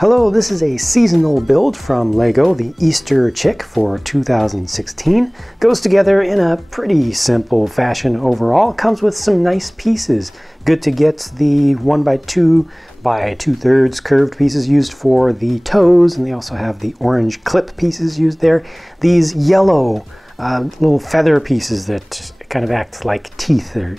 Hello, this is a seasonal build from LEGO, the Easter Chick for 2016. Goes together in a pretty simple fashion overall. Comes with some nice pieces. Good to get the 1 by 2 by 2 thirds curved pieces used for the toes, and they also have the orange clip pieces used there. These yellow uh, little feather pieces that kind of act like teeth. They're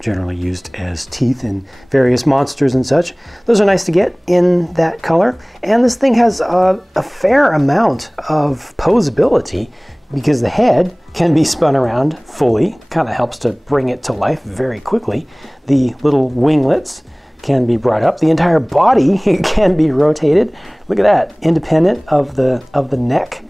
generally used as teeth in various monsters and such. Those are nice to get in that color. And this thing has a, a fair amount of posability because the head can be spun around fully, kind of helps to bring it to life very quickly. The little winglets can be brought up. The entire body can be rotated. Look at that, independent of the, of the neck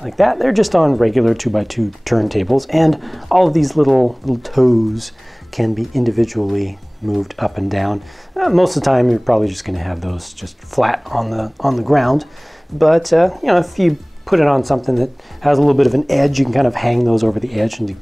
like that. They're just on regular 2x2 turntables, and all of these little, little toes can be individually moved up and down. Uh, most of the time, you're probably just going to have those just flat on the on the ground. But uh, you know, if you put it on something that has a little bit of an edge, you can kind of hang those over the edge and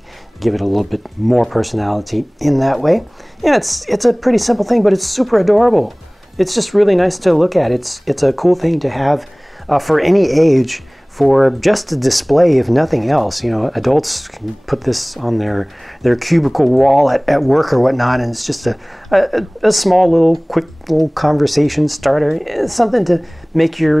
give it a little bit more personality in that way. Yeah, it's it's a pretty simple thing, but it's super adorable. It's just really nice to look at. It's it's a cool thing to have uh, for any age for just a display, if nothing else. You know, adults can put this on their their cubicle wall at, at work or whatnot, and it's just a, a, a small little quick little conversation starter. It's something to make your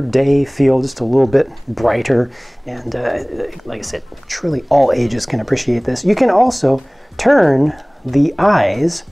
day feel just a little bit brighter. And uh, like I said, truly all ages can appreciate this. You can also turn the eyes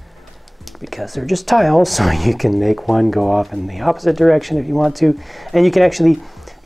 because they're just tiles, so you can make one go off in the opposite direction if you want to, and you can actually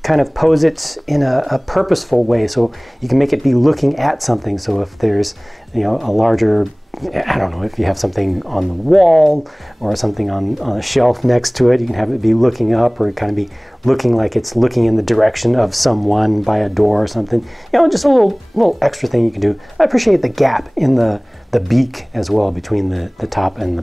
kind of pose it in a, a, purposeful way. So you can make it be looking at something. So if there's you know a larger I don't know if you have something on the wall or something on, on a shelf next to it you can have it be looking up or kind of be looking like it's looking in the direction of someone by a door or something. You know just a little little extra thing you can do. I appreciate the gap in the the beak as well between the the top and the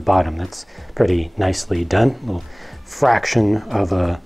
bottom. That's pretty nicely done. A little fraction of a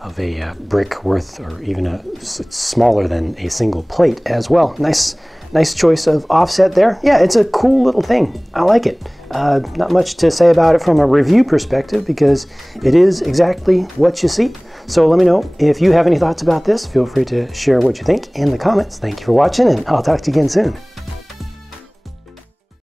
of a uh, brick worth, or even a smaller than a single plate as well. Nice, nice choice of offset there. Yeah, it's a cool little thing. I like it. Uh, not much to say about it from a review perspective because it is exactly what you see. So let me know if you have any thoughts about this. Feel free to share what you think in the comments. Thank you for watching and I'll talk to you again soon.